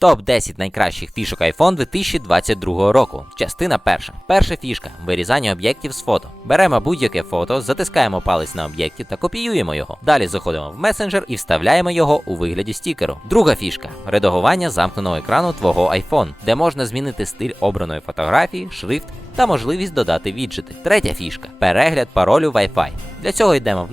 Топ 10 найкращих фішок iPhone 2022 року. Частина перша. Перша фішка вирізання об'єктів з фото. Беремо будь-яке фото, затискаємо палець на об'єкті та копіюємо його. Далі заходимо в месенджер і вставляємо його у вигляді стікеру. Друга фішка редагування замкненого екрану твого iPhone, де можна змінити стиль обраної фотографії, шрифт та можливість додати віджити. Третя фішка перегляд паролю Wi-Fi. Для цього йдемо в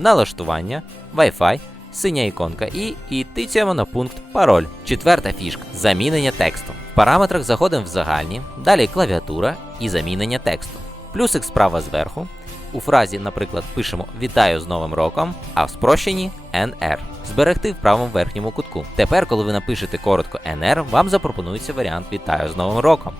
налаштування, Wi-Fi, синя іконка і, і тицяємо на пункт пароль. Четверта фішка замінення тексту. В параметрах заходимо в загальні, далі клавіатура і замінення тексту. Плюсик справа зверху. У фразі, наприклад, пишемо Вітаю з Новим роком, а в спрощенні NR. Зберегти в правому верхньому кутку. Тепер, коли ви напишете коротко NR, вам запропонується варіант Вітаю з Новим роком.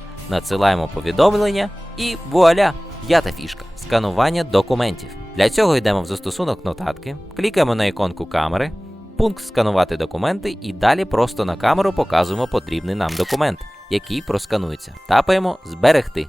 Надсилаємо повідомлення і вуаля! П'ята фішка сканування документів. Для цього йдемо в застосунок нотатки, клікаємо на іконку камери, пункт сканувати документи і далі просто на камеру показуємо потрібний нам документ, який просканується. Тапаємо Зберегти.